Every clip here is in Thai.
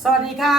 สวัสดีค่ะ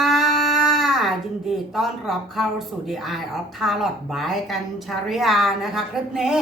ยินดีต้อนรับเข้าสู่ The Eye of Tarot by กันชาริยานะคะ คลิปนี้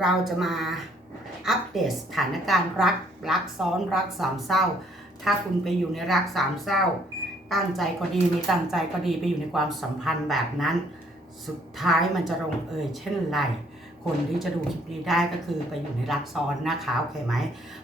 เราจะมาอัปเดตสถานการณ์รัก รักซ้อนรักสามเศร้า ถ้าคุณไปอยู่ในรักสามเศร้า ตั้งใจก็ดีม่ตั้งใจก็ดีไปอยู่ในความสัมพันธ์แบบนั้น สุดท้ายมันจะลงเอยเช่นไรคนที่จะดูคลิปนี้ได้ก็คือไปอยู่ในรักซ้อนนะคะโอเคไหม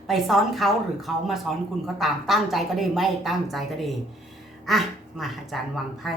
ไปซ้อนเขาหรือเขามาซ้อนคุณก็ตามตั้งใจก็ดีไม่ตั้งใจก็ดี อะ มาอาจารย์วางไพ่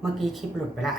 เมื่อกี้คลิปหลุดไปละ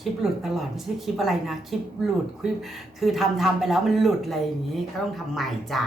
คลิปหลุดตลอดไม่ใช่คลิปอะไรนะ คลิปหลุดคลิปคือทำทำไปแล้วมันหลุดอะไรอย่างนี้ ก็ต้องทำใหม่จ้ะ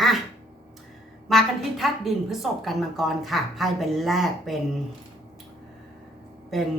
อะ มากันที่ทัดดินพฤษภกันมังกรค่ะ ไพ่เป็นแรกเป็น เป็น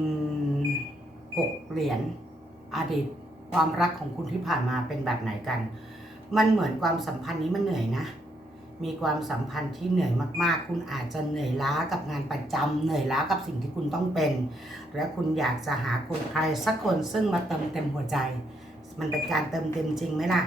หกเหรียญอดีตความรักของคุณที่ผ่านมาเป็นแบบไหนกัน มันเหมือนความสัมพันธ์นี้มันเหนื่อยนะ มีความสัมพันธ์ที่เหนื่อยมาก ๆ คุณอาจจะเหนื่อยล้ากับงานประจำเหนื่อยล้ากับสิ่งที่คุณต้องเป็น และคุณอยากจะหาคนใครสักคนซึ่งมาเติมเต็มหัวใจ มันเป็นการเติมเต็มจริงไหมล่ะ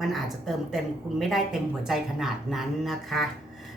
มันอาจจะเติมเต็มคุณไม่ได้เต็มหัวใจขนาดนั้นนะคะ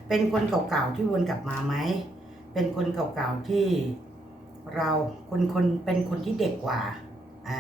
เป็นคนเก่าๆที่วนกลับมาไหม เป็นคนเก่าๆที่เราคนคนเป็นคนที่เด็กกว่า อ่า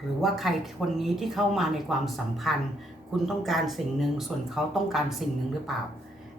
หรือว่าใครคนนี้ที่เข้ามาในความสัมพันธ์ คุณต้องการสิ่งหนึ่งส่วนเขาต้องการสิ่งหนึ่งหรือเปล่า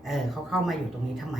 เออเขาเข้ามาอยู่ตรงนี้ทำไม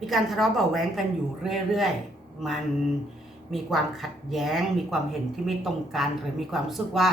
มีการทะเลาะเบาะแว้งกันอยู่เรื่อยๆ มันมีความขัดแย้ง มีความเห็นที่ไม่ตรงกันหรือมีความรู้สึกว่า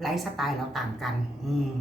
ไลฟ์สไตล์เราต่างกัน อืม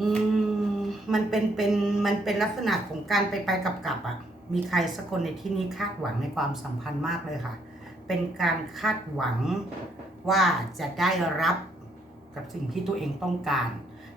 อืม มันเป็นเป็นมันเป็นลักษณะของการไปไปกลับกลับอะ่ะ มีใครสักคนในที่นี้คาดหวังในความสัมพันธ์มากเลยค่ะ เป็นการคาดหวังว่าจะได้รับ กับสิ่งที่ตัวเองต้องการ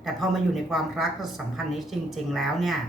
แต่พอมาอยู่ในความรักสัมพันธ์นี้จริง ๆ แล้วเนี่ย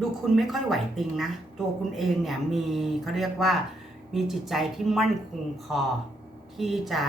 ดูคุณไม่ค่อยไหวติงนะ ตัวคุณเองเนี่ยมีเขาเรียกว่ามีจิตใจที่มั่นคงพอที่จะ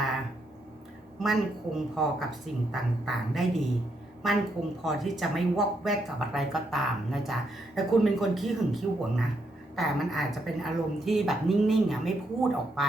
มั่นคงพอกับสิ่งต่างๆ ได้ดี มั่นคงพอที่จะไม่วอกแวกกับอะไรก็ตามนะจ๊ะแต่คุณเป็นคนขี้หึงขี้หวงนะแต่มันอาจจะเป็นอารมณ์ที่แบบนิ่งๆอะไม่พูดออกไป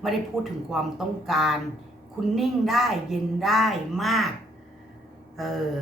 ไม่ได้พูดถึงความต้องการ คุณนิ่งได้เย็นได้มาก เออ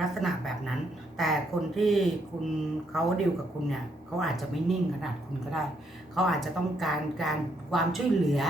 ลักษณะแบบนั้น แต่คนที่คุณเขาดีลกับคุณเนี่ยเขาอาจจะไม่นิ่งขนาดคุณก็ได้ เขาอาจจะต้องการการความช่วยเหลือ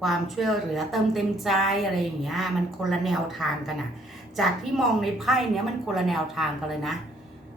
ความช่วยเหลือเติมเต็มใจอะไรอย่างเงี้ย มันคนละแนวทางกันอะจากที่มองในไพ่เนี้ยมันคนละแนวทางกันเลยนะ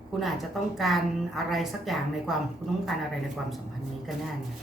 คุณอาจจะต้องการอะไรสักอย่างในความคุณต้องการอะไรในความสัมพันธ์นี้กันแน่เนี่ย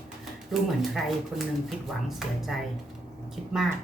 ดูเหมือนใครคนหนึ่งผิดหวังเสียใจ คิดมาก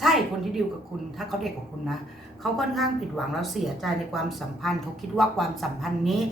ใช่คนที่ดีลกับคุณ ถ้าเขาเด็กกว่าคุณนะเขาค่อนข้างผิดหวังแล้วเสียใจในความสัมพันธ์เขาคิดว่าความสัมพันธ์นี้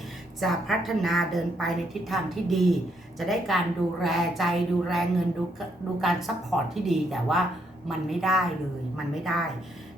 จะพัฒนาเดินไปในทิศทางที่ดี จะได้การดูแลใจดูแลเงินดูดูการซัพพอร์ตที่ดี แต่ว่ามันไม่ได้เลย มันไม่ได้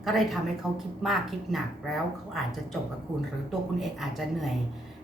ก็ได้ทำให้เขาคิดมากคิดหนักแล้วเขาอาจจะจบกับคุณ หรือตัวคุณเองอาจจะเหนื่อย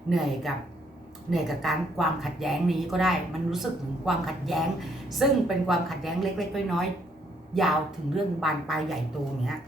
เหนื่อยกับเหนื่อยกับการความขัดแย้งนี้ก็ได้ มันรู้สึกถึงความขัดแย้ง ซึ่งเป็นความขัดแย้งเล็ก ๆ น้อยๆ ยาวถึงเรื่องบานปลายใหญ่โตเนี้ย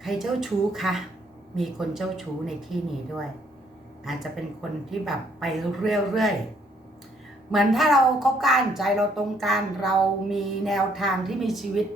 ใครเจ้าชู้คะมีคนเจ้าชู้ในที่นี้ด้วย อาจจะเป็นคนที่แบบไปเรื่อยๆเหมือนถ้าเราเข้ากันใจเราตรงกันเรามีแนวทางที่มีชีวิต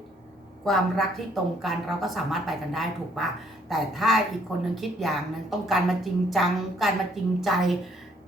ความรักที่ตรงกันเราก็สามารถไปกันได้ถูกปะแต่ถ้าอีกคนหนึ่งคิดอย่างนึงต้องการมาจริงจังการมาจริงใจ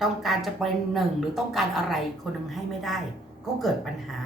ต้องการจะเป็นหนึ่งหรือต้องการอะไรคนหนึ่งให้ไม่ได้ ก็เกิดปัญหา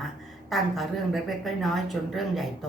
ตั้งแต่เรื่องเล็กๆน้อยๆจนเรื่องใหญ่โต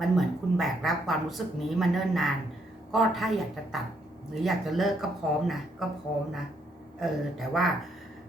มันเหมือนคุณแบกรับความรู้สึกนี้มาเนิ่นนาน ก็ถ้าอยากจะตัด หรืออยากจะเลิกก็พร้อมนะก็พร้อมนะเออแต่ว่า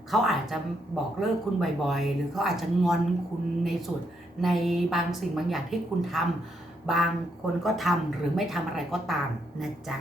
เขาอาจจะบอกเลิกคุณบ่อยๆ หรือเขาอาจจะงอนคุณในส่วนในบางสิ่งบางอย่างที่คุณทำบางคนก็ทำหรือไม่ทำอะไรก็ตามนะจ๊ะ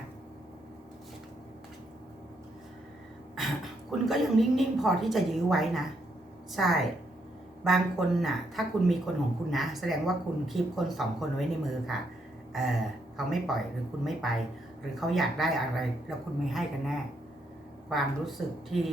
คุณก็ยังนิ่งๆ พอที่จะยื้อไว้นะ ใช่ บางคนน่ะ ถ้าคุณมีคนของคุณนะ แสดงว่าคุณคีบคนสองคนไว้ในมือค่ะ เออเขาไม่ปล่อยหรือคุณไม่ไป หรือเขาอยากได้อะไร แล้วคุณไม่ให้กันแน่ ความรู้สึกที่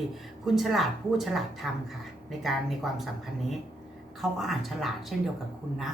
คุณฉลาดพูดฉลาดทำค่ะ ในการในความสัมพันธ์นี้ เขาก็อ่านฉลาดเช่นเดียวกับคุณนะ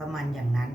ประมาณอย่างนั้น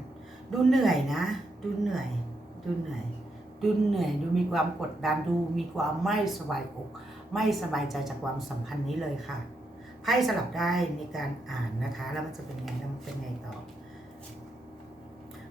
ดูเหนื่อยนะ ดูเหนื่อย ดูเหนื่อย ดูเหนื่อย ดูมีความกดดัน ดูมีความไม่สบายอก ไม่สบายใจจากความสัมพันธ์นี้เลยค่ะ ไพ่สลับได้ในการอ่านนะคะ แล้วมันจะเป็นไงแล้วมันเป็นไงต่อ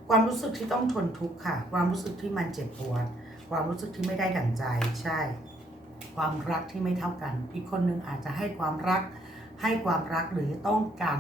ความรู้สึกที่ต้องทนทุกข์ค่ะ ความรู้สึกที่มันเจ็บปวด ความรู้สึกที่ไม่ได้ดั่งใจใช่ ความรักที่ไม่เท่ากัน อีกคนหนึ่งอาจจะให้ความรัก ให้ความรักหรือต้องการ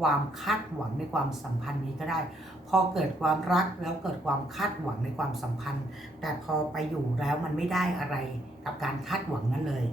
ความคาดหวังในความสัมพันธ์นี้ก็ได้ พอเกิดความรักแล้วเกิดความคาดหวังในความสัมพันธ์ แต่พอไปอยู่แล้วมันไม่ได้อะไรกับการคาดหวังนั้นเลย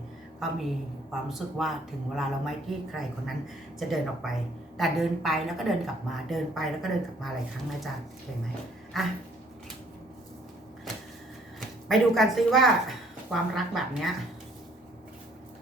ก็มีความรู้สึกว่าถึงเวลาเราไหมที่ใครคนนั้นจะเดินออกไป แต่เดินไปแล้วก็เดินกลับมาเดินไปแล้วก็เดินกลับมาหลายครั้งนะจ๊ะเห็นไหมอะไปดูกันซิว่าความรักแบบเนี้ย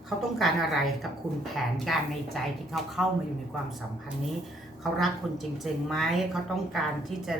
เขาต้องการอะไรกับคุณแผนการในใจที่เขาเข้ามาอยู่ในความสัมพันธ์นี้เขารักคุณจริงๆไหมเขาต้องการที่จะ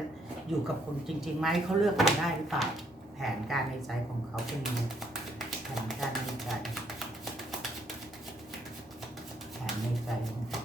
อยู่กับคุณจริงๆไหมเขาเลือกคุณได้หรือเปล่าแผนการในใจของเขาเป็นยังไงแผนการในใจ แผนในใจของเขา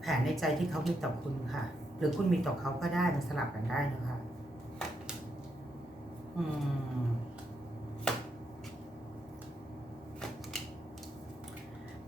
แผ นในใจที่เขามีต่อคุณค่ะ หรือคุณมีต่อเขาก็ได้มันสลับกันได้นะคะอืม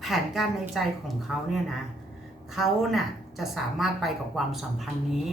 แผนการในใจของเขาเนี่ยนะเขาน่ะจะสามารถไปกับความสัมพันธ์นี้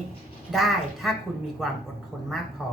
ได้ถ้าคุณมีความอดทนมากพอ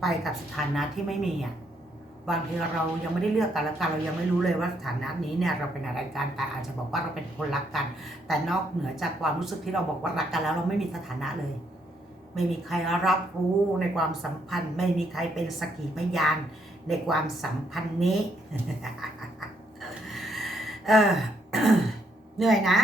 ไปกับสถานะที่ไม่มีอะ บางทีเรายังไม่ได้เลือกกันแล้วกันเรายังไม่รู้เลยว่าสถานะนี้เนี่ยเราเป็นอะไรกันแต่อาจจะบอกว่าเราเป็นคนรักกัน แต่นอกเหนือจากความรู้สึกที่เราบอกว่ารักกันแล้วเราไม่มีสถานะเลย ไม่มีใครรับรู้ในความสัมพันธ์ ไม่มีใครเป็นสกขีพยานในความสัมพันธ์นี้เออเหนื่อยนะ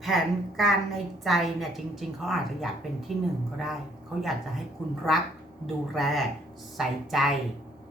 แผนการในใจเนี่ยจริง ๆเขาอาจจะอยากเป็นที่หนึ่งก็ได้เขาอยากจะให้คุณรัก ดูแลใส่ใจ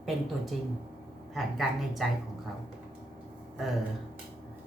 เป็นตัวจริง แผนการในใจของเขา เออ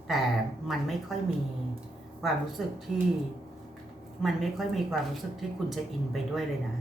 แต่มันไม่ค่อยมีความรู้สึกที่มันไม่ค่อยมีความรู้สึกที่คุณจะอินไปด้วยเลยนะ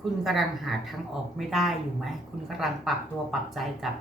คุณกำลังหาทางออกไม่ได้อยู่ไหม คุณกำลังปรับตัวปรับใจกับ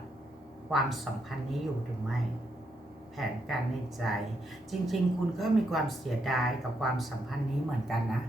ความสัมพันธ์นี้อยู่หรือไม่ แผนการในใจ จริง ๆ คุณก็มีความเสียดายกับความสัมพันธ์นี้เหมือนกันนะ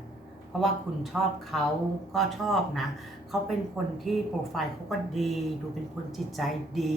ราะว่าคุณชอบเขาก็ชอบนะ เขาเป็นคนที่โปรไฟล์เขาก็ดี ดูเป็นคนจิตใจดี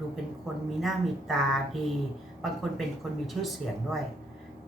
ดูเป็นคนมีหน้ามีตาดี บางคนเป็นคนมีชื่อเสียงด้วย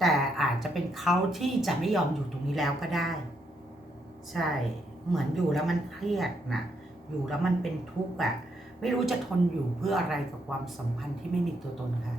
แต่อาจจะเป็นเขาที่จะไม่ยอมอยู่ตรงนี้แล้วก็ได้ ใช่ เหมือนอยู่แล้วมันเครียดนะอยู่แล้วมันเป็นทุกข์อะไม่รู้จะทนอยู่เพื่ออะไรกับความสัมพันธ์ที่ไม่มีตัวตนค่ะ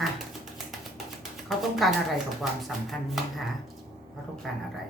อะ เขาต้องการอะไรกับความสัมพันธ์นี้คะ เขาต้องการอะไร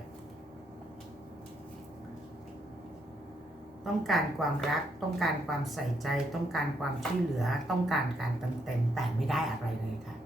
ต้องการความรัก ต้องการความใส่ใจ ต้องการความช่วยเหลือ ต้องการการเติมเต็มแต่ไม่ได้อะไรเลยค่ะ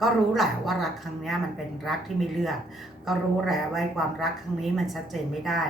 ก็รู้แหละว่ารักครั้งนี้มันเป็นรักที่ไม่เลือก ก็รู้แหละว่าความรักครั้งนี้มันชัดเจนไม่ได้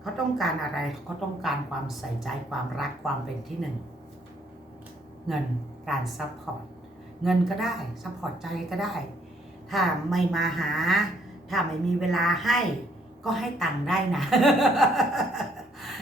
เขาต้องการอะไรเขาต้องการความใส่ใจ ความรัก ความเป็นที่หนึ่ง เงิน การซัพพอร์ต เงินก็ได้ ซัพพอร์ตใจก็ได้ ถ้าไม่มาหา ถ้าไม่มีเวลาให้ก็ให้ตังค์ได้นะ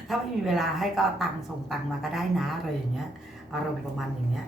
ถ้าไม่มีเวลาให้ก็ตังค์ส่งตังค์มาก็ได้นะอะไรอย่างเงี้ย อารมณ์ประมาณอย่างเงี้ย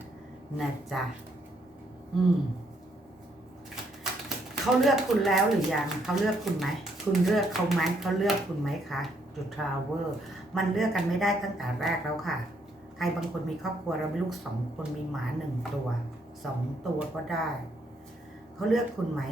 นะจ๊ะอืมเขาเลือกคุณแล้วหรือยังเขาเลือกคุณไหม คุณเลือกเขาไหมเขาเลือกคุณไหมคะจุดทราเวอร์มันเลือกกันไม่ได้ตั้งแต่แรกแล้วค่ะ ใครบางคนมีครอบครัวเรามีลูกสองคนมีหมาหนึ่งตัวสองตัวก็ได้ เขาเลือกคุณไหม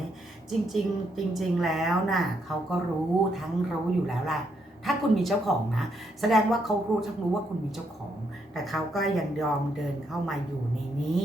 จริง ๆ จริง ๆ แล้วน่ะเขาก็รู้ทั้งรู้อยู่แล้วล่ะ ถ้าคุณมีเจ้าของนะ แสดงว่าเขารู้ทั้งรู้ว่าคุณมีเจ้าของ แต่เขาก็ยังยอมเดินเข้ามาอยู่ในนี้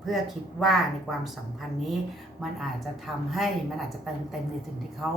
เพื่อคิดว่าในความสัมพันธ์นี้ มันอาจจะทำให้มันอาจจะเติมเต็มในสิ่งที่เขา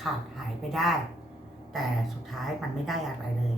ขาดหายไปได้ แต่สุดท้ายมันไม่ได้อะไรเลย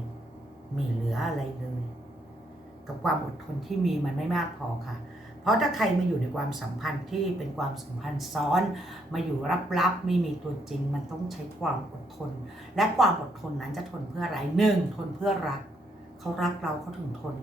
มีเหลืออะไรเลย กับความอดทนที่มีมันไม่มากพอค่ะ เพราะถ้าใครมาอยู่ในความสัมพันธ์ที่เป็นความสัมพันธ์ซ้อน มาอยู่ลับๆไม่มีตัวจริง มันต้องใช้ความอดทน และความอดทนนั้นจะทนเพื่ออะไรหนึ่งทนเพื่อรัก เขารักเราเขาถึงทน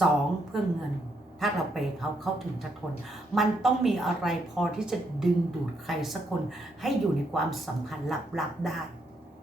สองเพื่อเงิน ถ้าเราเปเขาเขาถึงจะทน มันต้องมีอะไรพอที่จะดึงดูดใครสักคนให้อยู่ในความสัมพันธ์ลับๆได้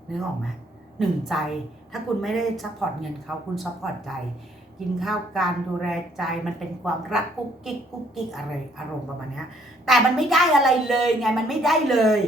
นึกออกไหมหนึ่งใจถ้าคุณไม่ได้ซัพพอร์ตเงินเขาคุณซัพพอร์ตใจ กินข้าวการดูแลใจมันเป็นความรักกุ๊กกิ๊กกุ๊กกิ๊กอะไรอารมณ์ประมาณนี้แต่มันไม่ได้อะไรเลยไงมันไม่ได้เลย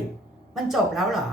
มันจบแล้วเหรอ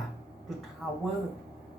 ดูทาวเวอร์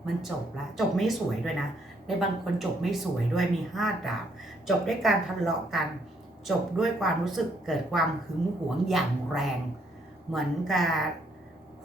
มันจบแล้วจบไม่สวยด้วยนะในบางคนจบไม่สวยด้วยมีห้าดาบ จบด้วยการทะเลาะกัน จบด้วยความรู้สึกเกิดความหึงหวงอย่างแรง เหมือนกับ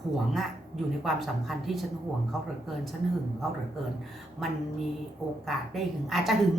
หวงอะ อยู่ในความสัมพันธ์ที่ฉันห่วงเขาเหลือเกิน ฉันหึงเขาเหลือเกิน มันมีโอกาสได้หึง อาจจะหึง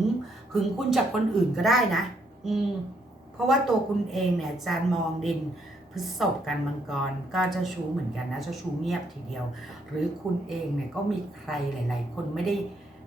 หึงคุณจากคนอื่นก็ได้นะ อืม เพราะว่าตัวคุณเองเนี่ยจารย์มองดินพฤษภกันมังกรก็จะชูเหมือนกันนะจะชูเงียบทีเดียว หรือคุณเองเนี่ยก็มีใครหลาย ๆ คนไม่ได้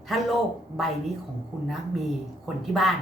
ถ้าโลกใบนี้ของคุณนะมีคนที่บ้าน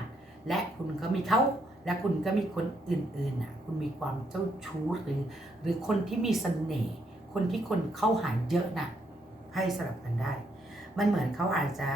และคุณก็มีเขาและคุณก็มีคนอื่นๆน่ะคุณมีความเจ้าชู้หรือ หรือคนที่มีเสน่ห์ คนที่คนเข้าหาเยอะน่ะให้สลับกันได้ มันเหมือนเขาอาจจะ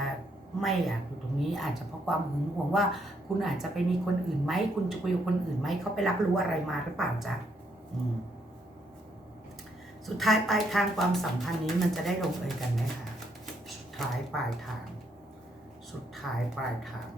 ไม่อยากอยู่ตรงนี้อาจจะเพราะความหึงหวงว่า คุณอาจจะไปมีคนอื่นไหมคุณจะคุยกับคนอื่นไหมเขาไปรับรู้อะไรมาหรือเปล่าจ๊ะอืมสุดท้ายปลายทางความสัมพันธ์นี้มันจะได้ลงเอยกันไหมคะสุดท้ายปลายทาง สุดท้ายปลายทาง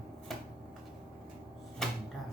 สองดาว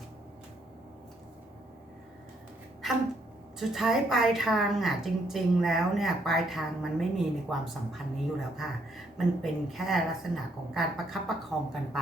ทำ สุดท้ายปลายทางอะจริง ๆ แล้วเนี่ยปลายทางมันไม่มีในความสัมพันธ์นี้อยู่แล้วค่ะ มันเป็นแค่ลักษณะของการประคับประคองกันไป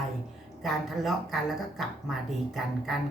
การทะเลาะกันแล้วก็กลับมาดีกันการ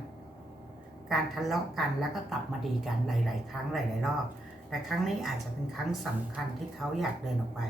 การทะเลาะกันแล้วก็กลับมาดีกันหลาย ๆ ครั้งหลาย ๆ รอบ แต่ครั้งนี้อาจจะเป็นครั้งสำคัญที่เขาอยากเดินออกไป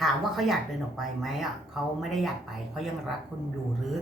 ถามว่าเขาอยากเดินออกไปไหมอะเขาไม่ได้อยากไปเขายังรักคุณอยู่หรือ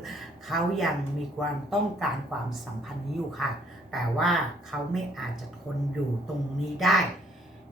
เขายังมีความต้องการความสัมพันธ์นี้อยู่ค่ะ แต่ว่าเขาไม่อาจจะทนอยู่ตรงนี้ได้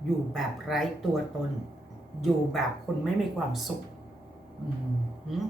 อยู่แบบไร้ตัวตน อยู่แบบคนไม่มีความสุขอืมหืม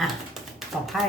อะตอไพ่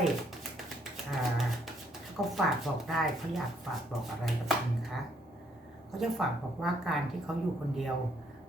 อ่าถ้าเขาฝากบอกได้เขาอยากฝากบอกอะไรกับคุณคะเขาจะฝากบอกว่าการที่เขาอยู่คนเดียว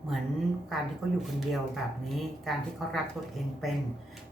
เหมือนการที่เขาอยู่คนเดียวแบบนี้ การที่เขารักตัวเองเป็น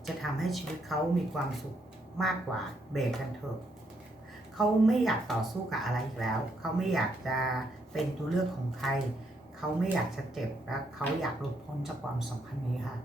จะทำให้ชีวิตเขามีความสุข มากกว่าเบรกกันเถอะเขาไม่อยากต่อสู้กับอะไรอีกแล้ว เขาไม่อยากจะเป็นตัวเลือกของใคร เขาไม่อยากจะเจ็บและเขาอยากหลุดพ้นจากความสัมพันธ์นี้ค่ะ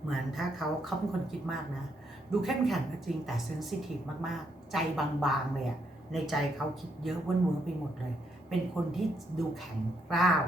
เหมือนถ้าเขาเขาเป็นคนคิดมากนะ ดูเข้มแข็งก็จริงแต่เซนซิทีฟมากๆ ใจบางๆเลยอะในใจเขาคิดเยอะวุ่นวอร์ไปหมดเลย เป็นคนที่ดูแข็งกร้าว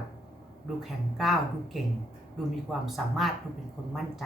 ดูแข็งกร้าว ดูเก่ง ดูมีความสามารถ ดูเป็นคนมั่นใจ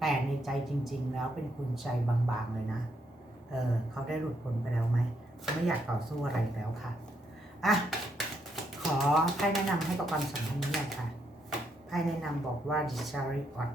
แต่ในใจจริง ๆ แล้วเป็นคนใจบางๆเลยนะ เออเขาได้หลุดพ้นไปแล้วไหมเขาไม่อยากต่อสู้อะไรแล้วค่ะ อะ ขอไพ่แนะนำให้กับความสัมพันธ์นี้หน่อยค่ะไพ่แนะนำบอกว่า d i s h a r i o t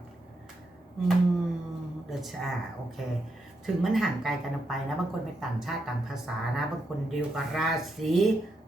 อืมเดชอ่าโอเค ถึงมันห่างไกลกันออกไปนะ บางคนเป็นต่างชาติต่างภาษานะ บางคนดีลกับราศี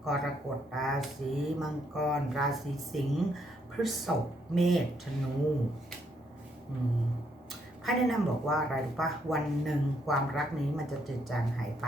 กรกฎราศีมังกร ราศีสิงห์พฤษภเมษธนู อืม ไพ่แนะนำบอกว่าอะไรรู้ปะวันหนึ่งความรักนี้มันจะจืดจางหายไป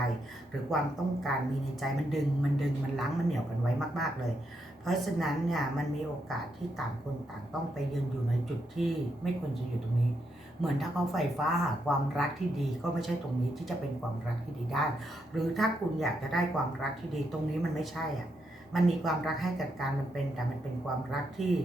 หรือความต้องการมีในใจมันดึง มันดึงมันล้างมันเหนียวกันไว้มาก ๆ เลย เพราะฉะนั้นเนี่ยมันมีโอกาสที่ต่างคนต่างต้องไปยืนอยู่ในจุดที่ไม่ควรจะอยู่ตรงนี้ เหมือนถ้าเขาไฟฟ้าหาความรักที่ดีก็ไม่ใช่ตรงนี้ที่จะเป็นความรักที่ดีได้ หรือถ้าคุณอยากจะได้ความรักที่ดีตรงนี้มันไม่ใช่อะมันมีความรักให้กับการมันเป็น แต่มันเป็นความรักที่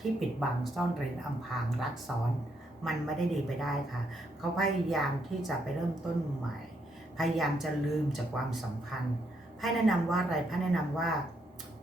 ที่ปิดบังซ่อนเร้นอำพรางรักซ้อน มันไม่ได้ดีไปได้ค่ะ เขาพยายามที่จะไปเริ่มต้นใหม่ พยายามจะลืมจากความสัมพันธ์ไพ่แนะนำว่าอะไรไพ่แนะนำว่า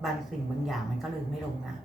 บางสิ่งบางอย่างมันก็ลืมไม่ลงนะ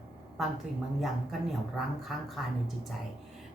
บางสิ่งบางอย่างก็เหนี่ยวรั้งค้างคาในจิตใจ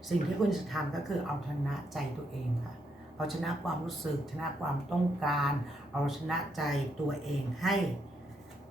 สิ่งที่คุณจะทำก็คือเอาชนะใจตัวเองค่ะ เอาชนะความรู้สึก ชนะความต้องการ เอาชนะใจตัวเองให้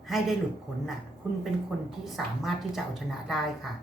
ให้ได้หลุดพ้นน่ะ คุณเป็นคนที่สามารถที่จะเอาชนะได้ค่ะ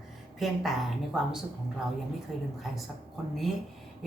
พียงแต่ในความรู้สึกของเรายังไม่เคยลืมใครสักคนนี้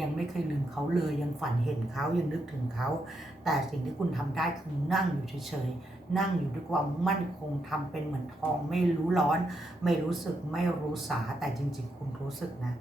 ยังไม่เคยลืมเขาเลย ยังฝันเห็นเขายังนึกถึงเขา แต่สิ่งที่คุณทำได้คือนั่งอยู่เฉยๆนั่งอยู่ด้วยความมั่นคงทำเป็นเหมือนทอง ไม่รู้ร้อน ไม่รู้สึกไม่รู้สาแต่จริง ๆ คุณรู้สึกนะ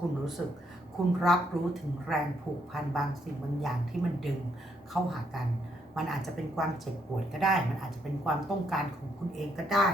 คุณรู้สึก คุณรับรู้ถึงแรงผูกพันบางสิ่งบางอย่างที่มันดึงเข้าหากัน มันอาจจะเป็นความเจ็บปวดก็ได้ มันอาจจะเป็นความต้องการของคุณเองก็ได้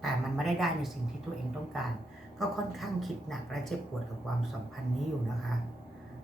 แต่มันไม่ได้ได้ในสิ่งที่ตัวเองต้องการ ก็ค่อนข้างคิดหนักและเจ็บปวดกับความสัมพันธ์นี้อยู่นะคะ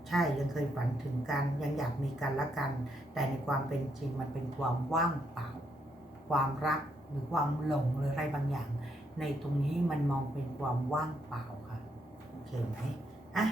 ใช่ยังเคยฝันถึงกันยังอยากมีกันละกัน แต่ในความเป็นจริงมันเป็นความว่างเปล่า ความรักหรือความหลงหรืออะไรบางอย่าง ในตรงนี้มันมองเป็นความว่างเปล่าค่ะโอเคไหมอะ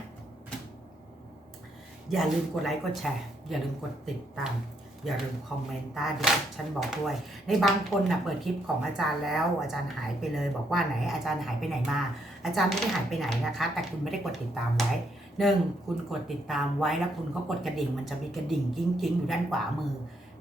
อย่าลืมกดไลค์กดแชร์ อย่าลืมกดติดตาม อย่าลืมคอมเมนต์ใต้ดีฉันบอกด้วย ในบางคนนะเปิดคลิปของอาจารย์แล้ว อาจารย์หายไปเลย บอกว่าไหน อาจารย์หายไปไหนมา อาจารย์ไม่ได้หายไปไหนนะคะ แต่คุณไม่ได้กดติดตามไว้หนึ่งคุณกดติดตามไว้แล้วคุณก็กดกระดิ่ง มันจะมีกระดิ่งกิ้งกิ้งอยู่ด้านขวามือ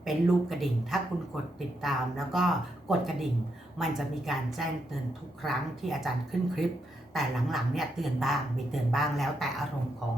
เป็นรูปกระดิ่ง ถ้าคุณกดติดตาม แล้วก็กดกระดิ่ง มันจะมีการแจ้งเตือนทุกครั้งที่อาจารย์ขึ้นคลิป แต่หลังๆเนี่ยเตือนบ้างมีเตือนบ้างแล้วแต่อารมณ์ของ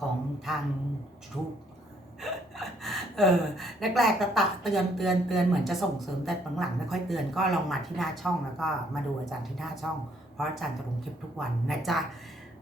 ของทาง YouTube เออแรกๆก็ตะเตือนเตือนเตือนเหมือนจะส่งเสริมแต่หลังๆไม่ค่อยเตือนก็ลองมาที่หน้าช่องแล้วก็มาดูอาจารย์ที่หน้าช่อง เพราะอาจารย์จะลงคลิปทุกวันนะจ๊ะ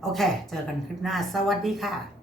โอเค เจอกันคลิปหน้า สวัสดีค่ะ